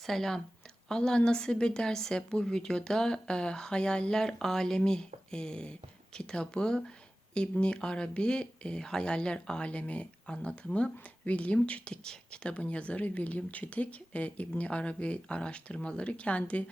Selam. Allah nasip ederse bu videoda e, Hayaller Alemi e, kitabı İbni Arabi e, Hayaller Alemi anlatımı William Çitik kitabın yazarı William Çitik e, İbni Arabi araştırmaları kendi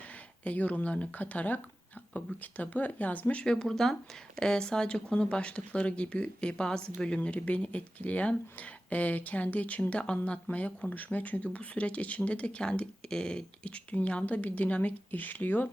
e, yorumlarını katarak bu kitabı yazmış ve buradan e, sadece konu başlıkları gibi e, bazı bölümleri beni etkileyen e, kendi içimde anlatmaya, konuşmaya. Çünkü bu süreç içinde de kendi e, iç dünyamda bir dinamik işliyor.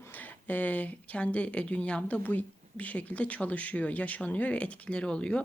E, kendi e, dünyamda bu bir şekilde çalışıyor, yaşanıyor ve etkileri oluyor.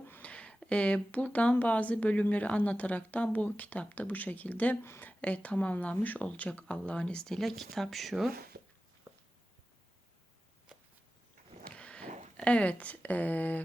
E, buradan bazı bölümleri anlataraktan bu kitapta bu şekilde e, tamamlanmış olacak Allah'ın izniyle. Kitap şu. Evet, e,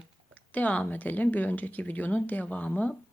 devam edelim. Bir önceki videonun devamı.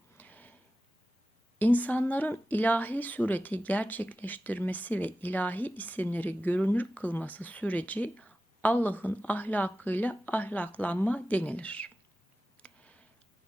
İnsanların ilahi sureti gerçekleştirmesi ve ilahi isimleri görünür kılması süreci Allah'ın ahlakıyla ahlaklanma denilir.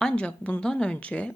Ancak bundan önce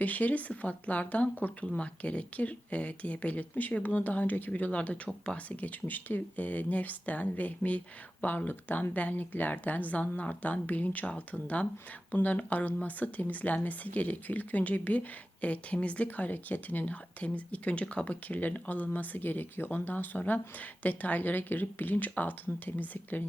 beşeri sıfatlardan kurtulmak gerekir e, diye belirtmiş ve bunu daha önceki videolarda çok bahsi geçmişti. E, nefsten, vehmi varlıktan, benliklerden, zanlardan, bilinçaltından bunların arınması, temizlenmesi gerekiyor. İlk önce bir e, temizlik hareketinin temiz ilk önce kaba kirlerin alınması gerekiyor. Ondan sonra detaylara girip bilinç altının temizliklerin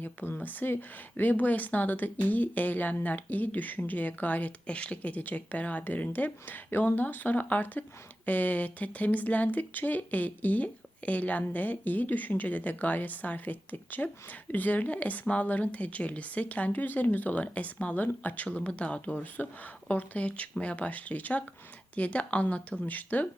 yapılması ve bu esnada da iyi eylemler, iyi düşünceye gayret eşlik edecek beraberinde ve ondan sonra artık e, te, temizlendikçe e, iyi eylemde, iyi düşüncede de gayret sarf ettikçe üzerine esmaların tecellisi, kendi üzerimizde olan esmaların açılımı daha doğrusu ortaya çıkmaya başlayacak diye de anlatılmıştı.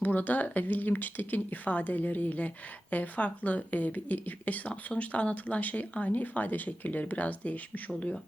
Burada e, William Çitek'in ifadeleriyle e, farklı e, sonuçta anlatılan şey aynı ifade şekilleri biraz değişmiş oluyor.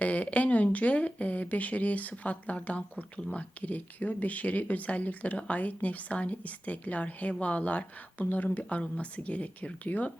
Ee, en önce e, beşeri sıfatlardan kurtulmak gerekiyor. Beşeri özelliklere ait nefsani istekler, hevalar bunların bir arınması gerekir diyor.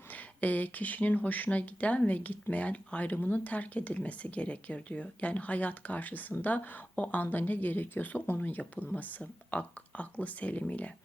E, kişinin hoşuna giden ve gitmeyen ayrımının terk edilmesi gerekir diyor. Yani hayat karşısında o anda ne gerekiyorsa onun yapılması ak, aklı selim ile.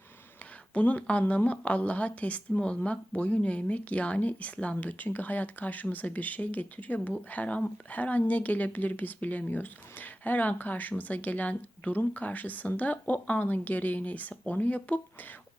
Bunun anlamı Allah'a teslim olmak, boyun eğmek yani İslam'dır. Çünkü hayat karşımıza bir şey getiriyor. Bu her an her an ne gelebilir biz bilemiyoruz. Her an karşımıza gelen durum karşısında o anın gereği neyse onu yapıp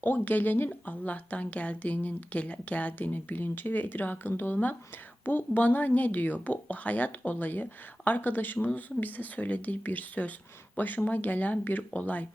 o gelenin Allah'tan geldiğinin gel, geldiğini bilinci ve idrakında olmak bu bana ne diyor? Bu hayat olayı arkadaşımızın bize söylediği bir söz. Başıma gelen bir olay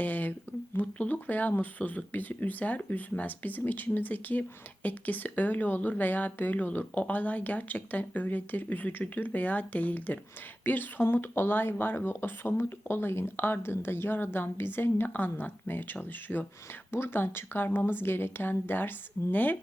e, mutluluk veya mutsuzluk bizi üzer üzmez. Bizim içimizdeki etkisi öyle olur veya böyle olur. O olay gerçekten öyledir, üzücüdür veya değildir. Bir somut olay var ve o somut olayın ardında yaradan bize ne anlatmaya çalışıyor? Buradan çıkarmamız gereken ders ne?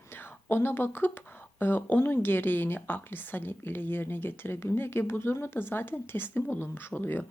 Ona bakıp onun gereğini akli salim ile yerine getirebilmek ve bu durumda da zaten teslim olunmuş oluyor.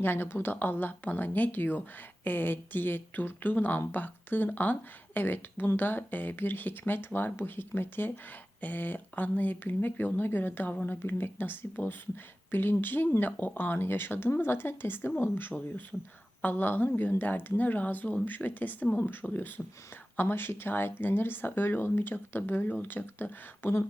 Yani burada Allah bana ne diyor e, diye durduğun an, baktığın an evet bunda e, bir hikmet var. Bu hikmeti e, anlayabilmek ve ona göre davranabilmek nasip olsun. Bilincinle o anı yaşadın mı zaten teslim olmuş oluyorsun. Allah'ın gönderdiğine razı olmuş ve teslim olmuş oluyorsun. Ama şikayetlenirse öyle olmayacaktı, böyle olacaktı. Bunun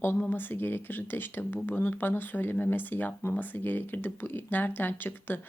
olmaması gerekirdi. İşte bu bunu bana söylememesi, yapmaması gerekirdi. Bu nereden çıktı?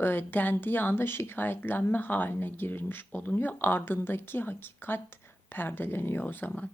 E, dendiği anda şikayetlenme haline girilmiş olunuyor. Ardındaki hakikat perdeleniyor o zaman.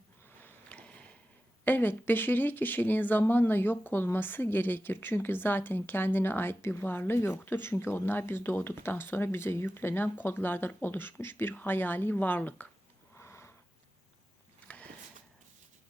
Evet, beşeri kişiliğin zamanla yok olması gerekir. Çünkü zaten kendine ait bir varlığı yoktur. Çünkü onlar biz doğduktan sonra bize yüklenen kodlardan oluşmuş bir hayali varlık.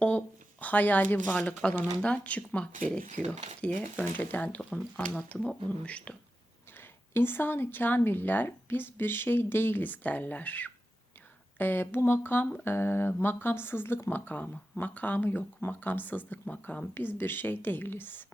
O hayali varlık alanından çıkmak gerekiyor diye önceden de onun anlatımı olmuştu. İnsanı kamiller biz bir şey değiliz derler. E, bu makam e, makamsızlık makamı. Makamı yok. Makamsızlık makamı. Biz bir şey değiliz.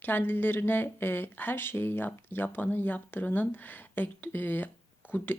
Kendilerine e, her şeyi yap, yapanın yaptıranın e, e,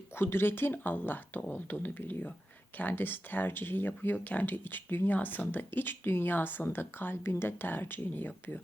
kudretin Allah'ta olduğunu biliyor. Kendisi tercihi yapıyor. Kendi iç dünyasında, iç dünyasında, kalbinde tercihini yapıyor.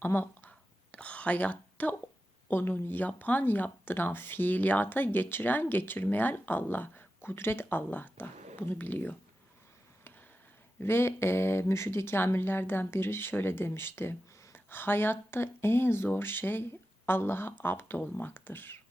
Ama hayatta onun yapan yaptıran fiiliyata geçiren geçirmeyen Allah. Kudret Allah'ta. bunu biliyor. Ve e, mürşidi kamillerden biri şöyle demişti. Hayatta en zor şey Allah'a abd olmaktır.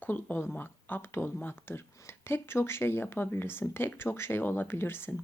Kul olmak, abd olmaktır. Pek çok şey yapabilirsin, pek çok şey olabilirsin.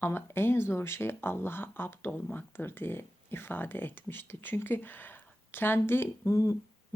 Ama en zor şey Allah'a abd olmaktır diye ifade etmişti. Çünkü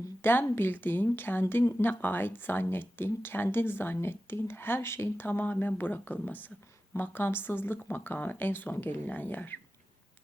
kendinden bildiğin, kendine ait zannettiğin, kendin zannettiğin her şeyin tamamen bırakılması. Makamsızlık makamı en son gelinen yer.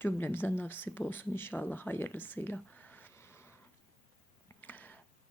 Cümlemize nasip olsun inşallah hayırlısıyla.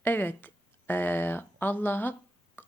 Evet, e, Allah'a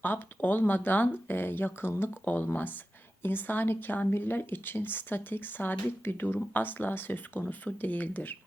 abd olmadan e, yakınlık olmaz. İnsani kamiller için statik, sabit bir durum asla söz konusu değildir.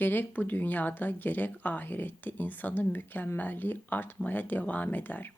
Gerek bu dünyada gerek ahirette insanın mükemmelliği artmaya devam eder.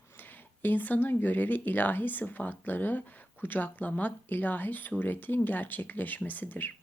İnsanın görevi ilahi sıfatları kucaklamak, ilahi suretin gerçekleşmesidir.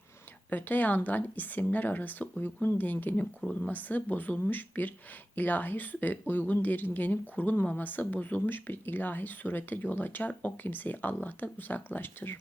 Öte yandan isimler arası uygun dengenin kurulması bozulmuş bir ilahi e, uygun dengenin kurulmaması bozulmuş bir ilahi surete yol açar. O kimseyi Allah'tan uzaklaştırır.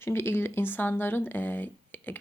Şimdi insanların e,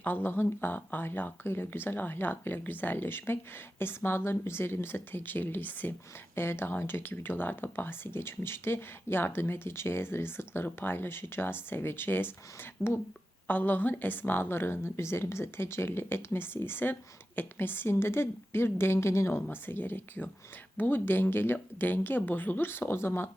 Allah'ın ahlakıyla, güzel ahlakıyla güzelleşmek, esmaların üzerimize tecellisi. E, daha önceki videolarda bahsi geçmişti. Yardım edeceğiz, rızıkları paylaşacağız, seveceğiz. Bu Allah'ın esmalarının üzerimize tecelli etmesi ise etmesinde de bir dengenin olması gerekiyor. Bu dengeli denge bozulursa o zaman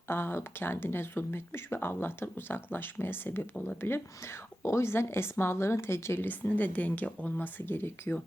kendine zulmetmiş ve Allah'tan uzaklaşmaya sebep olabilir. O yüzden esmaların tecellisinde de denge olması gerekiyor.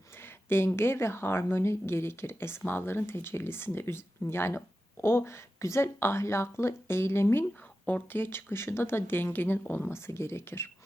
Denge ve harmoni gerekir esmaların tecellisinde. Yani o güzel ahlaklı eylemin ortaya çıkışında da dengenin olması gerekir.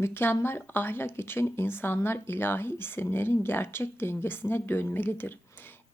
Mükemmel ahlak için insanlar ilahi isimlerin gerçek dengesine dönmelidir.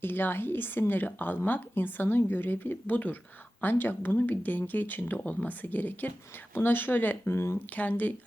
İlahi isimleri almak insanın görevi budur. Ancak bunun bir denge içinde olması gerekir. Buna şöyle kendi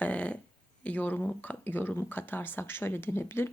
yorumu yorumu katarsak şöyle denebilir.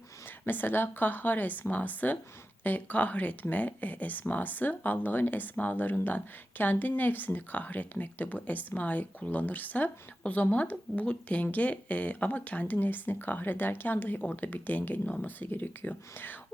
Mesela kahhar esması e, kahretme e, esması Allah'ın esmalarından kendi nefsini kahretmekte bu esmayı kullanırsa o zaman bu denge e, ama kendi nefsini kahrederken dahi orada bir dengenin olması gerekiyor.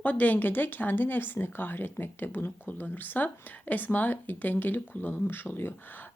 O dengede kendi nefsini kahretmekte bunu kullanırsa esma dengeli kullanılmış oluyor.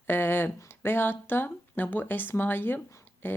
E, veyahut da bu esmayı e,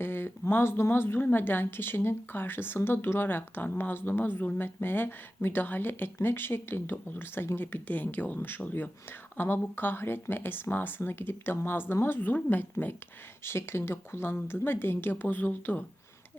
e, mazluma zulmeden kişinin karşısında duraraktan mazluma zulmetmeye müdahale etmek şeklinde olursa yine bir denge olmuş oluyor. Ama bu kahretme esmasını gidip de mazluma zulmetmek şeklinde kullanıldığında denge bozuldu.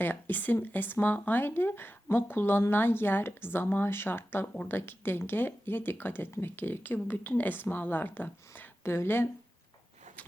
E, isim esma aynı ama kullanılan yer, zaman, şartlar oradaki dengeye dikkat etmek gerekiyor. Bu bütün esmalarda böyle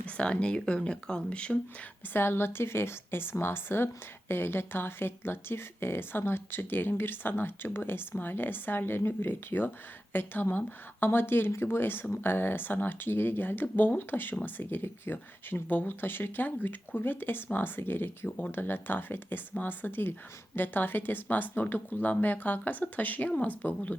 Mesela neyi örnek almışım? Mesela latif esması, e, letafet latif e, sanatçı diyelim bir sanatçı bu esma ile eserlerini üretiyor. E, tamam ama diyelim ki bu esim, e, sanatçı yeri geldi bavul taşıması gerekiyor. Şimdi bavul taşırken güç kuvvet esması gerekiyor. Orada letafet esması değil. Letafet esmasını orada kullanmaya kalkarsa taşıyamaz bavulu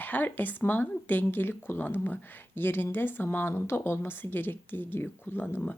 her esmanın dengeli kullanımı, yerinde zamanında olması gerektiği gibi kullanımı.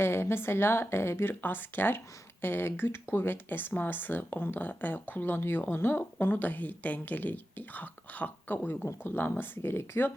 Ee, mesela e, bir asker e, güç kuvvet esması onda e, kullanıyor onu. Onu dahi dengeli hak, hakka uygun kullanması gerekiyor.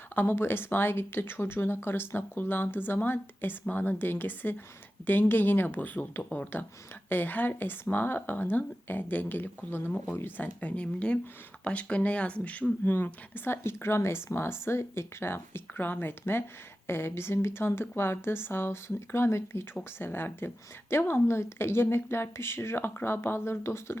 Ama bu esmayı gidip de çocuğuna karısına kullandığı zaman esmanın dengesi denge yine bozuldu orada. E, her esmanın e, dengeli kullanımı o yüzden önemli. Başka ne yazmışım? Hmm. Mesela ikram esması, ikram, ikram etme. Ee, bizim bir tanıdık vardı sağ olsun ikram etmeyi çok severdi. Devamlı e, yemekler pişirir, akrabaları, dostları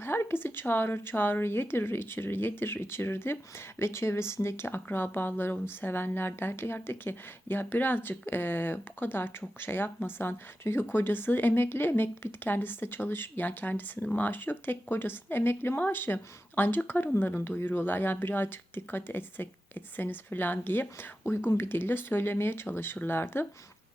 herkesi çağırır, çağırır, yedirir, içirir, yedirir, içirirdi. Ve çevresindeki akrabaları, onu sevenler derlerdi ki ya birazcık e, bu kadar çok şey yapmasan. Çünkü kocası emekli, emekli kendisi de çalış, yani kendisinin maaşı yok. Tek kocasının emekli maaşı. Ancak karınlarını doyuruyorlar. Yani birazcık dikkat etsek etseniz falan diye uygun bir dille söylemeye çalışırlardı.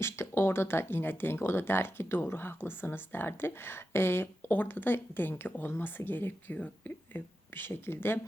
İşte orada da yine denge. O da der ki doğru haklısınız derdi. Ee, orada da denge olması gerekiyor e, bir şekilde.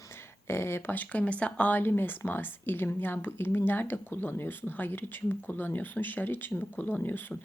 Eee, başka mesela alim esması, ilim. Yani bu ilmi nerede kullanıyorsun? Hayır için mi kullanıyorsun? Şer için mi kullanıyorsun?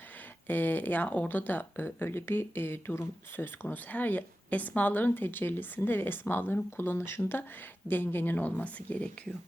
Eee, ya orada da ö- öyle bir e, durum söz konusu. Her esmaların tecellisinde ve esmaların kullanışında dengenin olması gerekiyor.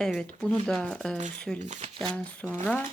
Evet, bunu da e, söyledikten sonra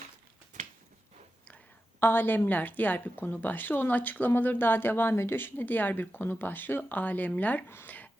alemler diğer bir konu başlığı. Onun açıklamaları daha devam ediyor. Şimdi diğer bir konu başlığı alemler.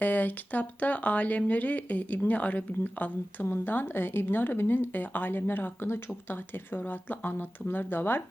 E, kitapta alemleri e, İbni Arabi'nin anlatımından e, İbni Arabi'nin e, alemler hakkında çok daha teferruatlı anlatımları da var.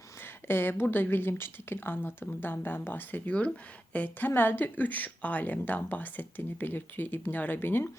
E, burada William Çitik'in anlatımından ben bahsediyorum. E, temelde üç alemden bahsettiğini belirtiyor İbni Arabi'nin.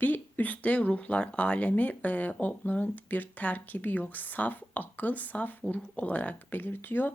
Bir üstte ruhlar alemi e, onların bir terkibi yok. Saf akıl, saf ruh olarak belirtiyor.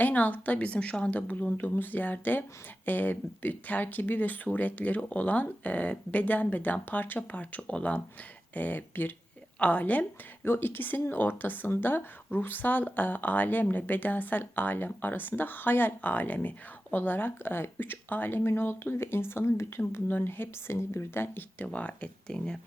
En altta bizim şu anda bulunduğumuz yerde e, terkibi ve suretleri olan e, beden beden parça parça olan e, bir alem ve o ikisinin ortasında ruhsal e, alemle bedensel alem arasında hayal alemi olarak e, üç alemin olduğunu ve insanın bütün bunların hepsini birden ihtiva ettiğini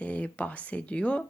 e, bahsediyor.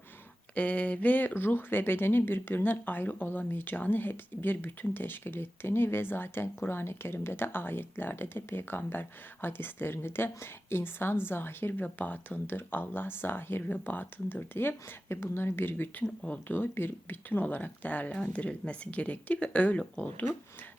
E, ve ruh ve bedenin birbirinden ayrı olamayacağını, hep bir bütün teşkil ettiğini ve zaten Kur'an-ı Kerim'de de ayetlerde de peygamber hadislerinde de insan zahir ve batındır, Allah zahir ve batındır diye ve bunların bir bütün olduğu, bir bütün olarak değerlendirilmesi gerektiği ve öyle olduğu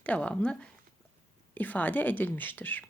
devamlı ifade edilmiştir.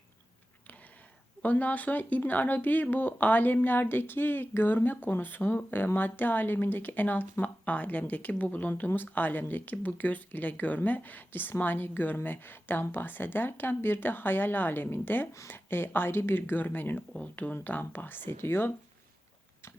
Ondan sonra İbn Arabi bu alemlerdeki görme konusu, e, madde alemindeki en alt alemdeki bu bulunduğumuz alemdeki bu göz ile görme, cismani görmeden bahsederken bir de hayal aleminde e, ayrı bir görmenin olduğundan bahsediyor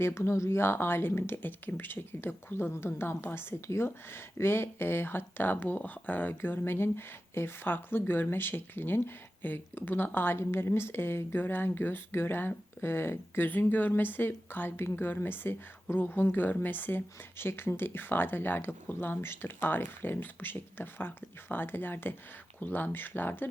ve bunu rüya aleminde etkin bir şekilde kullanıldığından bahsediyor. Ve e, hatta bu e, görmenin e, farklı görme şeklinin e, buna alimlerimiz e, gören göz, gören e, gözün görmesi, kalbin görmesi, ruhun görmesi şeklinde ifadelerde kullanmıştır. Ariflerimiz bu şekilde farklı ifadelerde kullanmışlardır.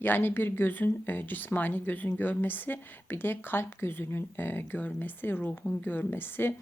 Yani bir gözün cismani gözün görmesi, bir de kalp gözünün görmesi, ruhun görmesi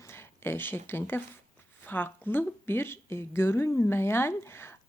şeklinde farklı bir görünmeyen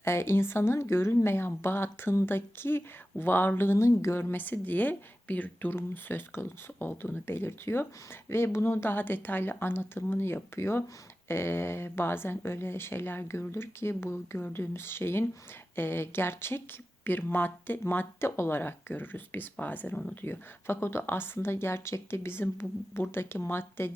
e, insanın görünmeyen batındaki varlığının görmesi diye bir durum söz konusu olduğunu belirtiyor ve bunun daha detaylı anlatımını yapıyor. E, bazen öyle şeyler görülür ki bu gördüğümüz şeyin e, gerçek bir madde madde olarak görürüz biz bazen onu diyor. Fakat o aslında gerçekte bizim bu, buradaki madde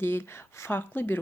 değil farklı bir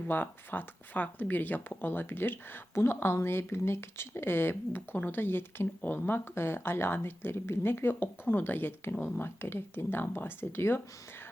farklı bir yapı olabilir. Bunu anlayabilmek için e, bu konuda yetkin olmak, e, alametleri bilmek ve o konuda yetkin olmak gerektiğinden bahsediyor.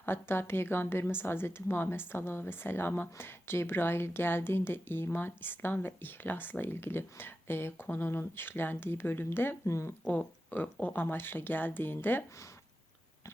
Hatta Peygamberimiz Hazreti Muhammed sallallahu aleyhi ve sellama Cebrail geldiğinde iman, İslam ve ihlasla ilgili e, konunun işlendiği bölümde o o amaçla geldiğinde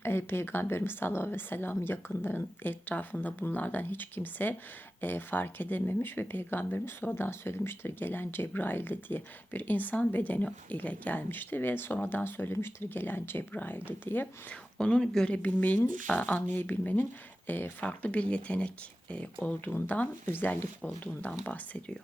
e, Peygamberimiz sallallahu aleyhi ve sellem yakınların etrafında bunlardan hiç kimse e, fark edememiş ve Peygamberimiz sonradan söylemiştir gelen Cebrail'di diye bir insan bedeni ile gelmişti ve sonradan söylemiştir gelen Cebrail'di diye onun görebilmenin anlayabilmenin e, farklı bir yetenek e, olduğundan özellik olduğundan bahsediyor.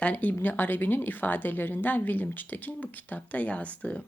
Yani İbni Arabi'nin ifadelerinden William Çitek'in bu kitapta yazdığı.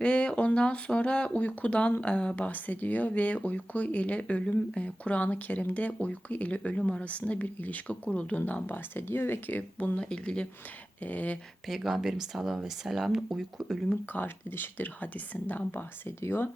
Ve ondan sonra uykudan e, bahsediyor ve uyku ile ölüm e, Kur'an-ı Kerim'de uyku ile ölüm arasında bir ilişki kurulduğundan bahsediyor ve ki bununla ilgili e, Peygamberimiz sallallahu aleyhi ve sellem'in uyku ölümün karşılaşıdır hadisinden bahsediyor.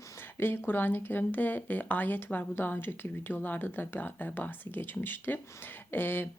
Ve Kur'an-ı Kerim'de ayet var bu daha önceki videolarda da bahsi geçmişti. E,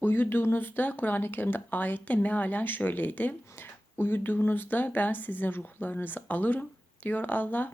Uyuduğunuzda Kur'an-ı Kerim'de ayette mealen şöyleydi. Uyuduğunuzda ben sizin ruhlarınızı alırım diyor Allah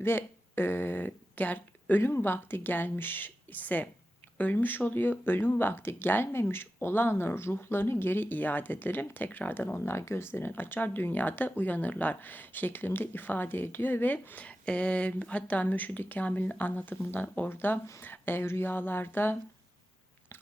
ve e, ger, ölüm vakti gelmiş ise ölmüş oluyor. Ölüm vakti gelmemiş olanların ruhlarını geri iade ederim. Tekrardan onlar gözlerini açar dünyada uyanırlar şeklinde ifade ediyor ve e, hatta Mürşid-i Kamil'in anlatımından orada e, rüyalarda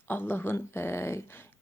Allah'ın e,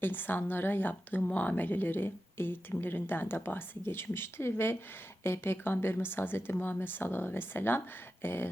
insanlara yaptığı muameleleri, eğitimlerinden de bahsi geçmişti ve e, Peygamberimiz Hazreti Muhammed sallallahu aleyhi ve sellem e,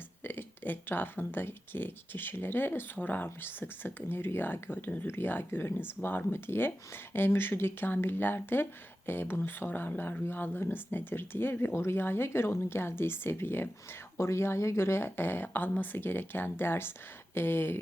etrafındaki kişilere sorarmış sık sık ne rüya gördünüz, rüya göreniniz var mı diye. E, Mürşid-i Kamiller de e, bunu sorarlar rüyalarınız nedir diye ve o rüyaya göre onun geldiği seviye, o rüyaya göre e, alması gereken ders, e,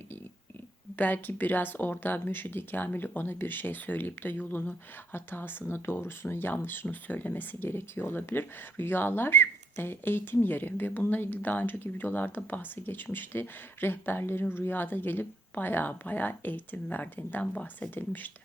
belki biraz orada mürşidi kamili ona bir şey söyleyip de yolunu, hatasını, doğrusunu, yanlışını söylemesi gerekiyor olabilir. Rüyalar e, eğitim yeri ve bununla ilgili daha önceki videolarda bahsi geçmişti. Rehberlerin rüyada gelip baya baya eğitim verdiğinden bahsedilmişti.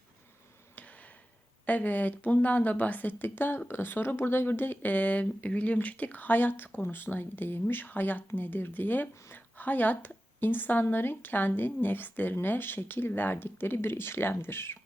Evet, bundan da bahsettikten sonra burada bir de e, William Chittick hayat konusuna değinmiş. Hayat nedir diye. Hayat insanların kendi nefslerine şekil verdikleri bir işlemdir.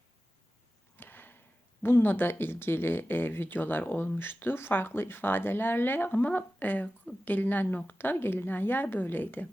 Bununla da ilgili e, videolar olmuştu. Farklı ifadelerle ama e, gelinen nokta, gelinen yer böyleydi.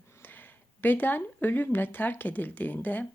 Beden ölümle terk edildiğinde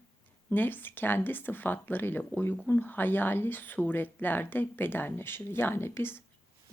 nefs kendi sıfatlarıyla uygun hayali suretlerde bedenleşir. Yani biz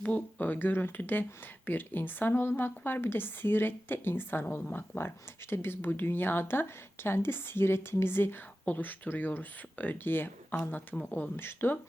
bu e, görüntüde bir insan olmak var, bir de sirette insan olmak var. İşte biz bu dünyada kendi siretimizi oluşturuyoruz e, diye anlatımı olmuştu.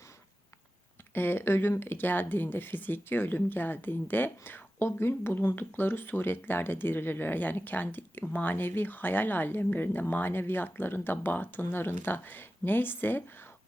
E, ölüm geldiğinde, fiziki ölüm geldiğinde o gün bulundukları suretlerde dirilirler. Yani kendi manevi hayal alemlerinde, maneviyatlarında, batınlarında neyse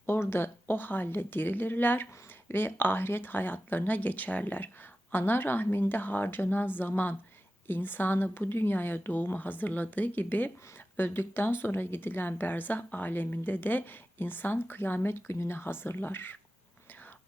orada o halde dirilirler ve ahiret hayatlarına geçerler. Ana rahminde harcanan zaman insanı bu dünyaya doğuma hazırladığı gibi öldükten sonra gidilen berzah aleminde de insan kıyamet gününe hazırlar.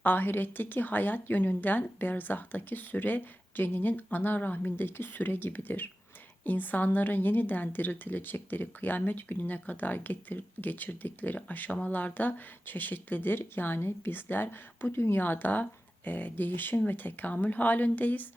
Ahiretteki hayat yönünden berzahtaki süre ceninin ana rahmindeki süre gibidir. İnsanların yeniden diriltilecekleri kıyamet gününe kadar getir, geçirdikleri aşamalarda çeşitlidir. Yani bizler bu dünyada e, değişim ve tekamül halindeyiz.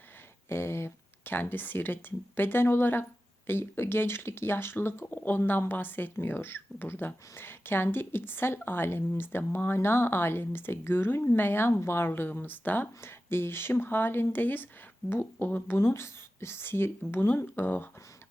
E, kendi siretim beden olarak e, gençlik, yaşlılık ondan bahsetmiyor burada. Kendi içsel alemimizde, mana alemimizde, görünmeyen varlığımızda değişim halindeyiz. Bu bunun bunun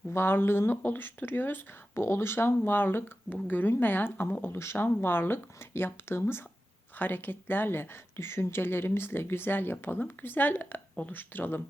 varlığını oluşturuyoruz. Bu oluşan varlık, bu görünmeyen ama oluşan varlık yaptığımız hareketlerle, düşüncelerimizle güzel yapalım, güzel oluşturalım.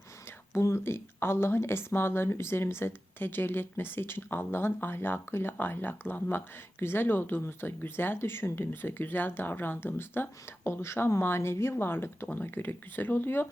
Allah'ın esmalarını üzerimize tecelli etmesi için Allah'ın ahlakıyla ahlaklanmak, güzel olduğumuzda, güzel düşündüğümüzde, güzel davrandığımızda oluşan manevi varlık da ona göre güzel oluyor.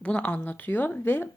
Bunu anlatıyor ve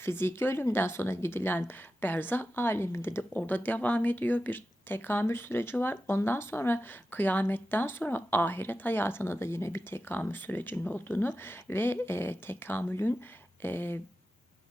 fiziki ölümden sonra gidilen berzah aleminde de orada devam ediyor bir tekamül süreci var. Ondan sonra kıyametten sonra ahiret hayatında da yine bir tekamül sürecinin olduğunu ve e, tekamülün e,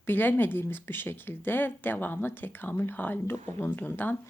bilemediğimiz bir şekilde devamlı tekamül halinde olunduğundan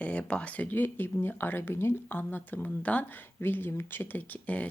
e, bahsediyor. İbni Arabi'nin anlatımından William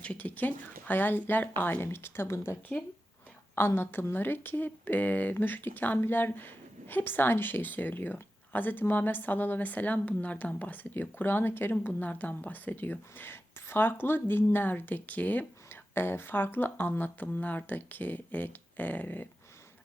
Çetik'in Hayaller Alemi kitabındaki anlatımları ki e, mürşid Kamiller hepsi aynı şeyi söylüyor. Hz. Muhammed sallallahu aleyhi ve sellem bunlardan bahsediyor. Kur'an-ı Kerim bunlardan bahsediyor. Farklı dinlerdeki, e, farklı anlatımlardaki e, e,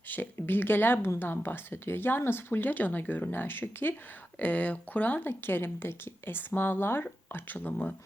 şey, bilgeler bundan bahsediyor. Yalnız Fulya Can'a görünen şu ki e, Kur'an-ı Kerim'deki esmalar açılımı,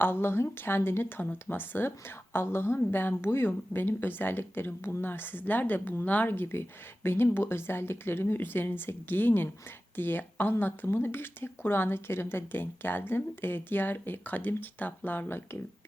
Allah'ın kendini tanıtması, Allah'ın ben buyum, benim özelliklerim bunlar, sizler de bunlar gibi benim bu özelliklerimi üzerinize giyinin diye anlatımını bir tek Kur'an-ı Kerim'de denk geldim. E, diğer e, kadim kitaplarla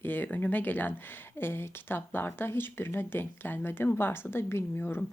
önüme gelen kitaplarda hiçbirine denk gelmedim. Varsa da bilmiyorum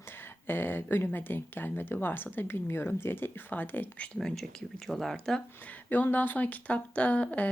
e, önüme denk gelmedi varsa da bilmiyorum diye de ifade etmiştim önceki videolarda. Ve ondan sonra kitapta e,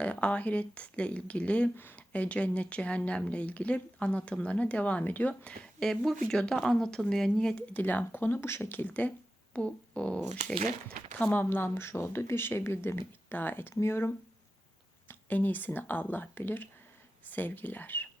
e, ahiretle ilgili e, cennet cehennemle ilgili anlatımlarına devam ediyor. E, bu videoda anlatılmaya niyet edilen konu bu şekilde. Bu o şeyle tamamlanmış oldu. Bir şey bildiğimi iddia etmiyorum. En iyisini Allah bilir. Sevgiler.